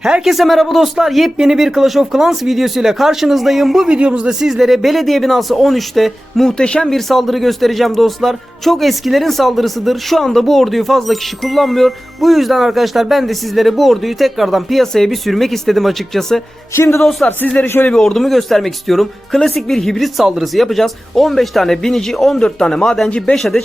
Herkese merhaba dostlar. Yepyeni bir Clash of Clans videosuyla karşınızdayım. Bu videomuzda sizlere belediye binası 13'te muhteşem bir saldırı göstereceğim dostlar. Çok eskilerin saldırısıdır. Şu anda bu orduyu fazla kişi kullanmıyor. Bu yüzden arkadaşlar ben de sizlere bu orduyu tekrardan piyasaya bir sürmek istedim açıkçası. Şimdi dostlar sizlere şöyle bir ordumu göstermek istiyorum. Klasik bir hibrit saldırısı yapacağız. 15 tane binici, 14 tane madenci, 5 adet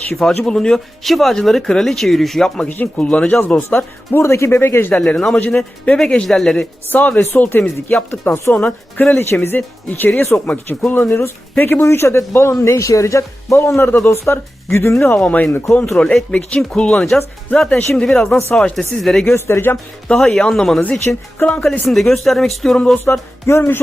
şifacı bulunuyor. Şifacıları kraliçe yürüyüşü yapmak için kullanacağız dostlar. Buradaki bebek ejderlerin amacı ne? Bebek ejderleri sağ ve sol temizlik yaptıktan sonra kraliçemizi içeriye sokmak için kullanıyoruz. Peki bu 3 adet balon ne işe yarayacak? Balonları da dostlar güdümlü hava mayını kontrol etmek için kullanacağız. Zaten şimdi birazdan savaşta sizlere göstereceğim. Daha iyi anlamanız için Klan Kalesi'ni de göstermek istiyorum dostlar. Görmüş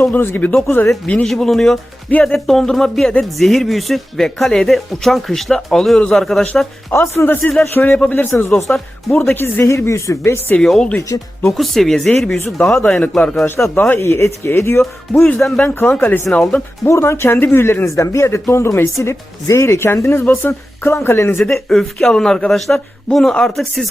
olduğunuz gibi 9 adet binici bulunuyor. 1 adet dondurma, 1 adet zehir büyüsü ve kaleye de uçan kışla alıyoruz arkadaşlar. Aslında sizler şöyle yapabilirsiniz dostlar. Buradaki zehir büyüsü 5 seviye olduğu için 9 seviye zehir büyüsü daha dayanıklı arkadaşlar. Daha iyi etki ediyor. Bu yüzden ben Klan Kalesi'ni aldım. Buradan kendi büyülerinizden bir adet dondurmayı silip zehiri kendiniz basın. Klan kalenize de öfke alın arkadaşlar. Bunu artık siz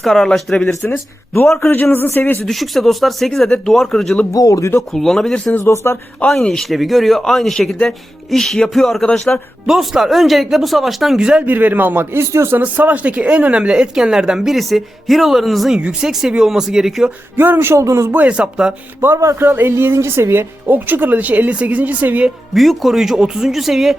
kararlaştırabilirsiniz. Duvar kırıcınızın seviyesi düşükse dostlar 8 adet duvar kırıcılı bu orduyu da kullanabilirsiniz dostlar. Aynı işlevi görüyor. Aynı şekilde iş yapıyor arkadaşlar. Dostlar öncelikle bu savaştan güzel bir verim almak istiyorsanız savaştaki en önemli etkenlerden birisi hero'larınızın yüksek seviye olması gerekiyor. Görmüş olduğunuz bu hesapta Barbar Kral 57. seviye, Okçu Kraliçe 58. seviye, Büyük Koruyucu 30. seviye,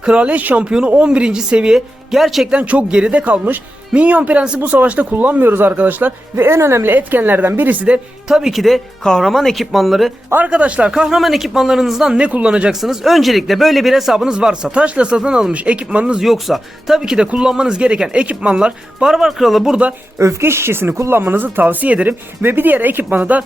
Kraliyet Şampiyonu 11. seviye gerçekten çok geride kalmış. Minyon Prensi bu savaşta kullanmıyoruz arkadaşlar ve en önemli etkenlerden birisi de tabii ki de kahraman ekipmanları. Arkadaşlar kahraman ekipmanlarınızdan ne kullanacaksınız? Öncelikle böyle bir hesabınız varsa, taşla satın alınmış ekipmanınız yoksa tabii ki de kullanmanız gereken ekipmanlar Barbar Kralı burada öfke şişesini kullanmanızı tavsiye ederim ve bir diğer ekipmanı da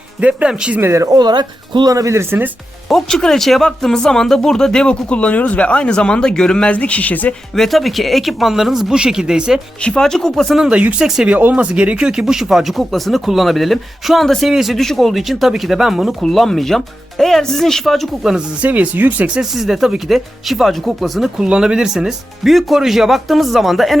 deprem çizmeleri olarak kullanabilirsiniz. Okçu Kraliçe'ye baktığımız zaman da burada dev oku kullanıyoruz ve aynı zamanda görünmezlik şişesi ve tabii ki ekipmanlarınız bu şekilde ise şifacı kuklasının da yüksek seviye olması gerekiyor ki bu şifacı kuklasını kullanabilelim. Şu anda seviyesi düşük olduğu için tabii ki de ben bunu kullanmayacağım. Eğer sizin şifacı kuklanızın seviyesi yüksekse siz de tabii ki de şifacı kuklasını kullanabilirsiniz. Büyük koruyucuya baktığımız zaman da en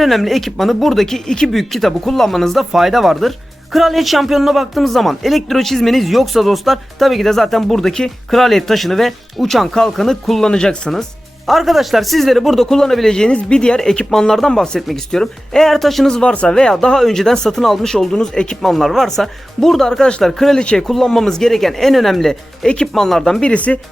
önemli ekipmanı buradaki iki büyük kitabı kullanmanızda fayda vardır. Kraliyet şampiyonuna baktığımız zaman elektro çizmeniz yoksa dostlar tabii ki de zaten buradaki kraliyet taşını ve uçan kalkanı kullanacaksınız. Arkadaşlar sizlere burada kullanabileceğiniz bir diğer ekipmanlardan bahsetmek istiyorum. Eğer taşınız varsa veya daha önceden satın almış olduğunuz ekipmanlar varsa burada arkadaşlar kraliçeye kullanmamız gereken en önemli ekipmanlardan birisi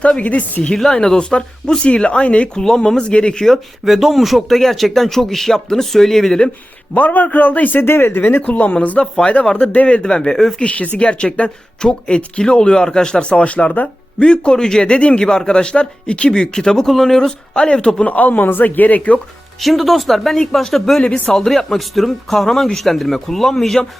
tabii ki de sihirli ayna dostlar. Bu sihirli aynayı kullanmamız gerekiyor ve donmuş okta gerçekten çok iş yaptığını söyleyebilirim. Barbar Kral'da ise dev eldiveni kullanmanızda fayda vardır. Dev eldiven ve öfke şişesi gerçekten çok etkili oluyor arkadaşlar savaşlarda. Büyük koruyucuya dediğim gibi arkadaşlar iki büyük kitabı kullanıyoruz. Alev topunu almanıza gerek yok. Şimdi dostlar ben ilk başta böyle bir saldırı yapmak istiyorum. Kahraman güçlendirme kullanmayacağım.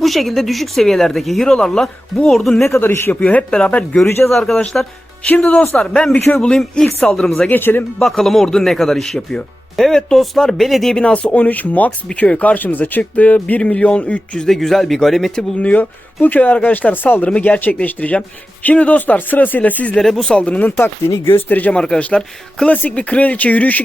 Bu şekilde düşük seviyelerdeki hero'larla bu ordu ne kadar iş yapıyor hep beraber göreceğiz arkadaşlar. Şimdi dostlar ben bir köy bulayım ilk saldırımıza geçelim. Bakalım ordu ne kadar iş yapıyor. Evet dostlar belediye binası 13 Max bir köy karşımıza çıktı. 1 milyon 300'de güzel bir galimeti bulunuyor. Bu köy arkadaşlar saldırımı gerçekleştireceğim. Şimdi dostlar sırasıyla sizlere bu saldırının taktiğini göstereceğim arkadaşlar. Klasik bir kraliçe yürüyüşü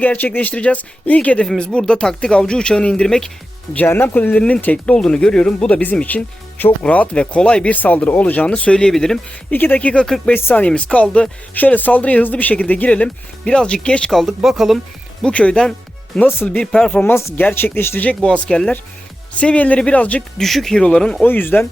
gerçekleştireceğiz. İlk hedefimiz burada taktik avcı uçağını indirmek. Cehennem kulelerinin tekli olduğunu görüyorum. Bu da bizim için çok rahat ve kolay bir saldırı olacağını söyleyebilirim. 2 dakika 45 saniyemiz kaldı. Şöyle saldırıya hızlı bir şekilde girelim. Birazcık geç kaldık. Bakalım bu köyden nasıl bir performans gerçekleştirecek bu askerler. Seviyeleri birazcık düşük hero'ların o yüzden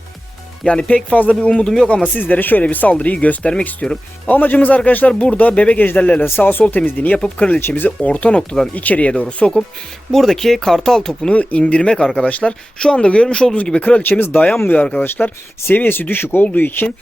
yani pek fazla bir umudum yok ama sizlere şöyle bir saldırıyı göstermek istiyorum. Amacımız arkadaşlar burada bebek ejderlerle sağ sol temizliğini yapıp kraliçemizi orta noktadan içeriye doğru sokup buradaki kartal topunu indirmek arkadaşlar. Şu anda görmüş olduğunuz gibi kraliçemiz dayanmıyor arkadaşlar. Seviyesi düşük olduğu için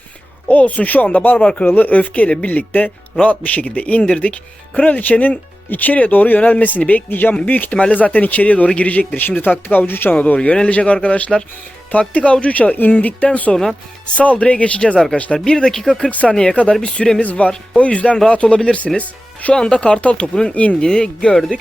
olsun şu anda barbar kralı öfkeyle birlikte rahat bir şekilde indirdik. Kraliçenin içeriye doğru yönelmesini bekleyeceğim. Büyük ihtimalle zaten içeriye doğru girecektir. Şimdi taktik avcı uçağına doğru yönelecek arkadaşlar. Taktik avcı uçağı indikten sonra saldırıya geçeceğiz arkadaşlar. 1 dakika 40 saniyeye kadar bir süremiz var. O yüzden rahat olabilirsiniz. Şu anda kartal topunun indiğini gördük.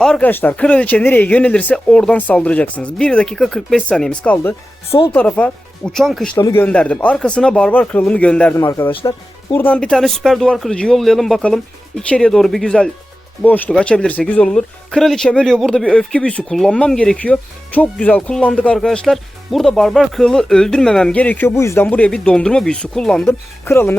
Arkadaşlar kraliçe nereye yönelirse oradan saldıracaksınız. 1 dakika 45 saniyemiz kaldı. Sol tarafa uçan kışlamı gönderdim. Arkasına barbar kralımı gönderdim arkadaşlar. Buradan bir tane süper duvar kırıcı yollayalım bakalım. İçeriye doğru bir güzel boşluk açabilirse güzel olur. Kraliçem ölüyor. Burada bir öfke büyüsü kullanmam gerekiyor. Çok güzel kullandık arkadaşlar. Burada barbar kralı öldürmemem gerekiyor. Bu yüzden buraya bir dondurma büyüsü kullandım. Kralım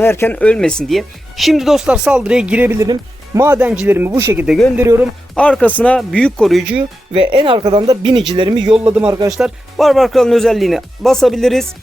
erken ölmesin diye. Şimdi dostlar saldırıya girebilirim. Madencilerimi bu şekilde gönderiyorum. Arkasına büyük koruyucuyu ve en arkadan da binicilerimi yolladım arkadaşlar. Barbar kralın özelliğini basabiliriz.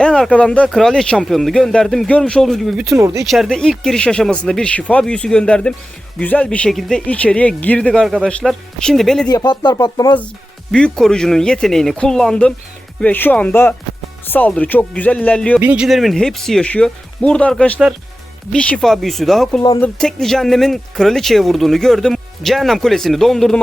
En arkadan da kraliyet şampiyonunu gönderdim. Görmüş olduğunuz gibi bütün ordu içeride ilk giriş aşamasında bir şifa büyüsü gönderdim. Güzel bir şekilde içeriye girdik arkadaşlar. Şimdi belediye patlar patlamaz büyük koruyucunun yeteneğini kullandım. Ve şu anda saldırı çok güzel ilerliyor. Binicilerimin hepsi yaşıyor. Burada arkadaşlar bir şifa büyüsü daha kullandım. Tekli cehennemin kraliçeye vurduğunu gördüm. Cehennem kulesini dondurdum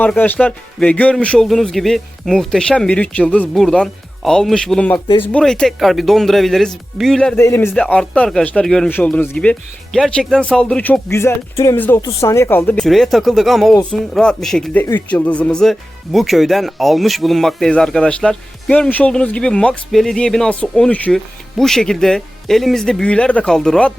arkadaşlar. Ve görmüş olduğunuz gibi muhteşem bir 3 yıldız buradan almış bulunmaktayız. Burayı tekrar bir dondurabiliriz. Büyüler de elimizde arttı arkadaşlar görmüş olduğunuz gibi. Gerçekten saldırı çok güzel. Süremizde 30 saniye kaldı. Bir süreye takıldık ama olsun rahat bir şekilde 3 yıldızımızı bu köyden almış bulunmaktayız arkadaşlar. Görmüş olduğunuz gibi Max Belediye binası 13'ü bu şekilde elimizde büyüler de kaldı. Rahat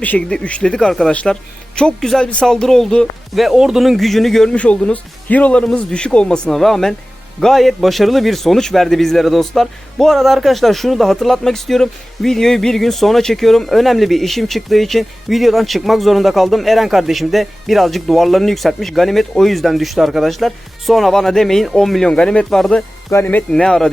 bir şekilde üçledik arkadaşlar. Çok güzel bir saldırı oldu ve ordunun gücünü görmüş oldunuz. Hero'larımız düşük olmasına rağmen gayet başarılı bir sonuç verdi bizlere dostlar. Bu arada arkadaşlar şunu da hatırlatmak istiyorum. Videoyu bir gün sonra çekiyorum. Önemli bir işim çıktığı için videodan çıkmak zorunda kaldım. Eren kardeşim de birazcık duvarlarını yükseltmiş. Ganimet o yüzden düştü arkadaşlar. Sonra bana demeyin 10 milyon ganimet vardı. Ganimet ne ara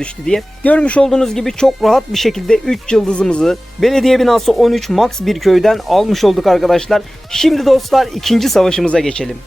düştü diye. Görmüş olduğunuz gibi çok rahat bir şekilde 3 yıldızımızı belediye binası 13 Max bir köyden almış olduk arkadaşlar. Şimdi dostlar ikinci savaşımıza geçelim.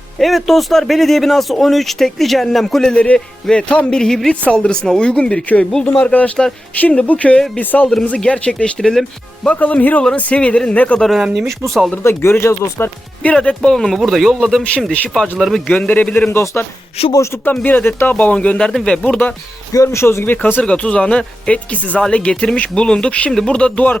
Evet dostlar belediye binası 13 tekli cehennem kuleleri ve tam bir hibrit saldırısına uygun bir köy buldum arkadaşlar. Şimdi bu köye bir saldırımızı gerçekleştirelim. Bakalım hero'ların seviyeleri ne kadar önemliymiş bu saldırıda göreceğiz dostlar. Bir adet balonumu burada yolladım. Şimdi şifacılarımı gönderebilirim dostlar. Şu boşluktan bir adet daha balon gönderdim ve burada görmüş olduğunuz gibi kasırga tuzağını etkisiz hale getirmiş bulunduk. Şimdi burada duvar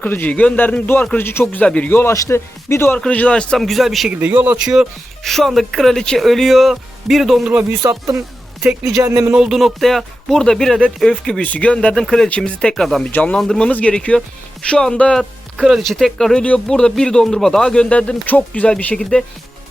kırıcıyı gönderdim. Duvar kırıcı çok güzel bir yol açtı. Bir duvar kırıcı daha açsam güzel bir şekilde yol açıyor. Şu anda kraliçe ölüyor. Bir dondurma büyüsü attım tekli cehennemin olduğu noktaya burada bir adet öfke büyüsü gönderdim. Kraliçemizi tekrardan bir canlandırmamız gerekiyor. Şu anda kraliçe tekrar ölüyor. Burada bir dondurma daha gönderdim. Çok güzel bir şekilde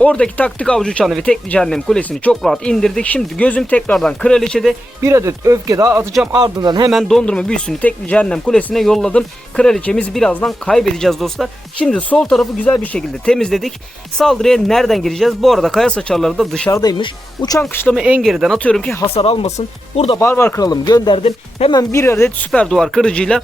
Oradaki taktik avcı uçağını ve tekli cehennem kulesini çok rahat indirdik. Şimdi gözüm tekrardan kraliçede bir adet öfke daha atacağım. Ardından hemen dondurma büyüsünü tekli cehennem kulesine yolladım. Kraliçemizi birazdan kaybedeceğiz dostlar. Şimdi sol tarafı güzel bir şekilde temizledik. Saldırıya nereden gireceğiz? Bu arada kaya saçarları da dışarıdaymış. Uçan kışlamı en geriden atıyorum ki hasar almasın. Burada barbar kralımı gönderdim. Hemen bir adet süper duvar kırıcıyla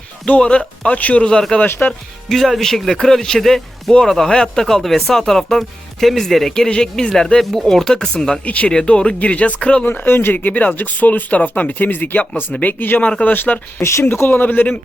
duvarı açıyoruz arkadaşlar. Güzel bir şekilde kraliçe de bu arada hayatta kaldı ve sağ taraftan temizleyerek gelecek. Bizler de bu orta kısımdan içeriye doğru gireceğiz. Kralın öncelikle birazcık sol üst taraftan bir temizlik yapmasını bekleyeceğim arkadaşlar. Şimdi kullanabilirim.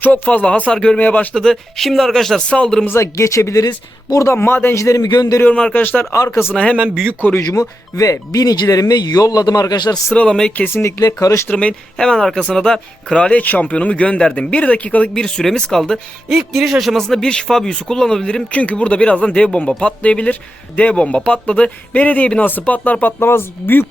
Çok fazla hasar görmeye başladı. Şimdi arkadaşlar saldırımıza geçebiliriz. Buradan madencilerimi gönderiyorum arkadaşlar. Arkasına hemen büyük koruyucumu ve binicilerimi yolladım arkadaşlar. Sıralamayı kesinlikle karıştırmayın. Hemen arkasına da kraliyet şampiyonumu gönderdim. 1 dakikalık bir süremiz kaldı. İlk giriş aşamasında bir şifa büyüsü kullanabilirim. Çünkü burada birazdan dev bomba patlayabilir. Dev bomba patladı. Belediye binası patlar patlamaz büyük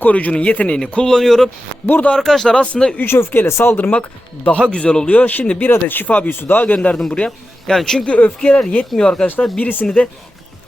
koruyucunun yeteneğini kullanıyorum. Burada arkadaşlar aslında 3 öfkeyle saldırmak daha güzel oluyor. Şimdi bir adet şifa büyüsü daha gönderdim buraya. Yani çünkü öfkeler yetmiyor arkadaşlar. Birisini de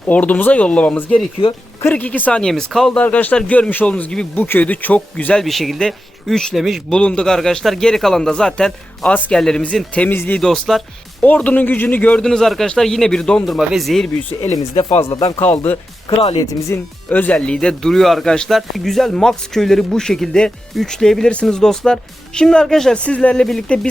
ordumuza yollamamız gerekiyor. 42 saniyemiz kaldı arkadaşlar. Görmüş olduğunuz gibi bu köyde çok güzel bir şekilde üçlemiş bulunduk arkadaşlar. Geri kalan da zaten askerlerimizin temizliği dostlar. Ordunun gücünü gördünüz arkadaşlar. Yine bir dondurma ve zehir büyüsü elimizde fazladan kaldı. Kraliyetimizin özelliği de duruyor arkadaşlar. Güzel max köyleri bu şekilde üçleyebilirsiniz dostlar. Şimdi arkadaşlar sizlerle birlikte bir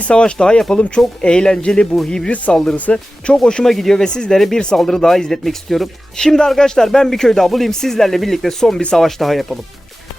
savaş daha yapalım. Çok eğlenceli bu hibrit saldırısı. Çok hoşuma gidiyor ve sizlere bir saldırı daha izletmek istiyorum. Şimdi arkadaşlar ben bir köy daha bulayım. Sizlerle birlikte son bir savaş daha yapalım.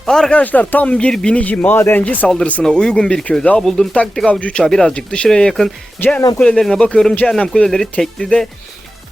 Arkadaşlar tam bir binici madenci saldırısına uygun bir köy daha buldum. Taktik avcı uçağı birazcık dışarıya yakın. Cehennem kulelerine bakıyorum. Cehennem kuleleri teklide.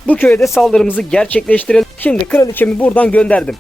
Bu köyde saldırımızı gerçekleştirelim. Şimdi kraliçemi buradan gönderdim.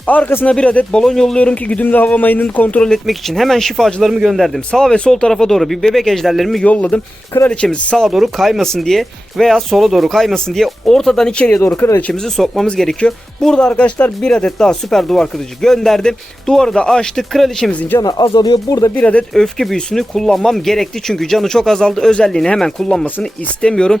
Arkasına bir adet balon yolluyorum ki güdümlü hava mayınını kontrol etmek için. Hemen şifacılarımı gönderdim. Sağ ve sol tarafa doğru bir bebek ejderlerimi yolladım. Kraliçemiz sağa doğru kaymasın diye veya sola doğru kaymasın diye ortadan içeriye doğru kraliçemizi sokmamız gerekiyor. Burada arkadaşlar bir adet daha süper duvar kırıcı gönderdim. Duvarı da açtık. Kraliçemizin canı azalıyor. Burada bir adet öfke büyüsünü kullanmam gerekti. Çünkü canı çok azaldı. Özelliğini hemen kullanmasını istemiyorum.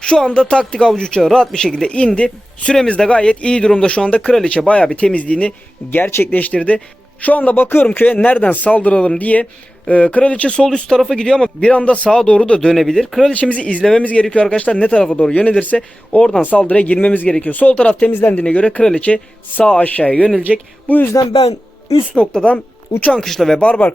Şu anda taktik avcı uçağı rahat bir şekilde indi. Süremiz de gayet iyi durumda şu anda. Kraliçe bayağı bir temizliğini gerçekleştirdi. Şu anda bakıyorum köye nereden saldıralım diye. Ee, kraliçe sol üst tarafa gidiyor ama bir anda sağa doğru da dönebilir. Kraliçemizi izlememiz gerekiyor arkadaşlar. Ne tarafa doğru yönelirse oradan saldırıya girmemiz gerekiyor. Sol taraf temizlendiğine göre kraliçe sağ aşağıya yönelecek. Bu yüzden ben üst noktadan Uçan Kışla ve Barbar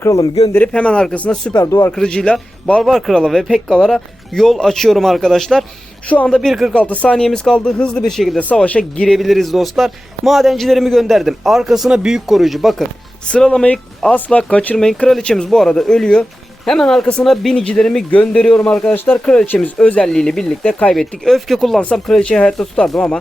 Kralımı gönderip hemen arkasına süper duvar kırıcıyla Barbar Krala ve Pekkalara yol açıyorum arkadaşlar. Şu anda 1.46 saniyemiz kaldı. Hızlı bir şekilde savaşa girebiliriz dostlar. Madencilerimi gönderdim. Arkasına büyük koruyucu. Bakın sıralamayı asla kaçırmayın. Kraliçemiz bu arada ölüyor. Hemen arkasına binicilerimi gönderiyorum arkadaşlar. Kraliçemiz özelliğiyle birlikte kaybettik. Öfke kullansam kraliçeyi hayatta tutardım ama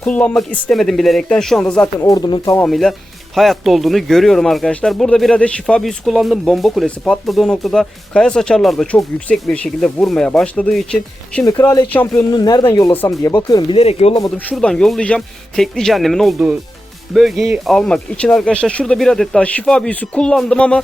kullanmak istemedim bilerekten. Şu anda zaten ordunun tamamıyla hayatta olduğunu görüyorum arkadaşlar. Burada bir adet şifa büyüsü kullandım. Bomba kulesi patladığı noktada kaya saçarlar da çok yüksek bir şekilde vurmaya başladığı için. Şimdi kraliyet şampiyonunu nereden yollasam diye bakıyorum. Bilerek yollamadım. Şuradan yollayacağım. Tekli cehennemin olduğu bölgeyi almak için arkadaşlar. Şurada bir adet daha şifa büyüsü kullandım ama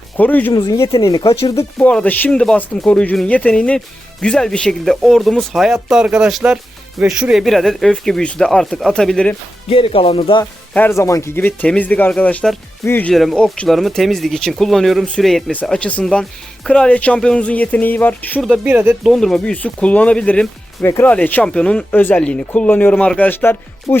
koruyucumuzun yeteneğini kaçırdık. Bu arada şimdi bastım koruyucunun yeteneğini. Güzel bir şekilde ordumuz hayatta arkadaşlar. Ve şuraya bir adet öfke büyüsü de artık atabilirim. Geri kalanı da her zamanki gibi temizlik arkadaşlar. Büyücülerimi, okçularımı temizlik için kullanıyorum. Süre yetmesi açısından. Kraliyet şampiyonumuzun yeteneği var. Şurada bir adet dondurma büyüsü kullanabilirim. Ve kraliyet şampiyonun özelliğini kullanıyorum arkadaşlar. Bu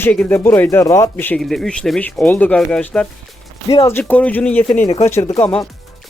şekilde burayı da rahat bir şekilde üçlemiş olduk arkadaşlar. Birazcık koruyucunun yeteneğini kaçırdık ama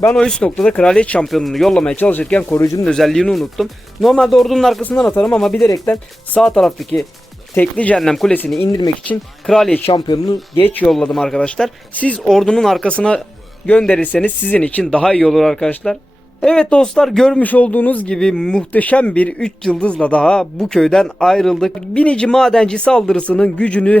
ben o üst noktada kraliyet şampiyonunu yollamaya çalışırken koruyucunun özelliğini unuttum. Normalde ordunun arkasından atarım ama bilerekten sağ taraftaki tekli cehennem kulesini indirmek için kraliyet şampiyonunu geç yolladım arkadaşlar. Siz ordunun arkasına gönderirseniz sizin için daha iyi olur arkadaşlar. Evet dostlar görmüş olduğunuz gibi muhteşem bir 3 yıldızla daha bu köyden ayrıldık. Binici madenci saldırısının gücünü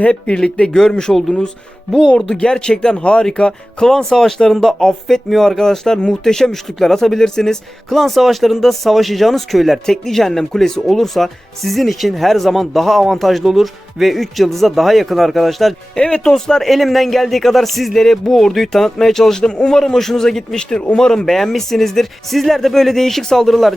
hep birlikte görmüş oldunuz. Bu ordu gerçekten harika. Klan savaşlarında affetmiyor arkadaşlar. Muhteşem üçlükler atabilirsiniz. Klan savaşlarında savaşacağınız köyler tekli cehennem kulesi olursa sizin için her zaman daha avantajlı olur ve 3 yıldıza daha yakın arkadaşlar. Evet dostlar elimden geldiği kadar sizlere bu orduyu tanıtmaya çalıştım. Umarım hoşunuza gitmiştir. Umarım beğenmişsinizdir. Sizler de böyle değişik saldırılar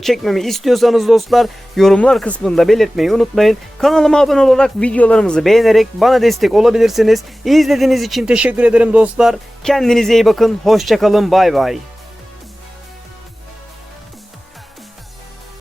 çekmemi istiyorsanız dostlar yorumlar kısmında belirtmeyi unutmayın. Kanalıma abone olarak videolarımızı beğenerek bana destek olabilirsiniz. İzlediğiniz için teşekkür ederim dostlar. Kendinize iyi bakın. Hoşçakalın. Bay bay.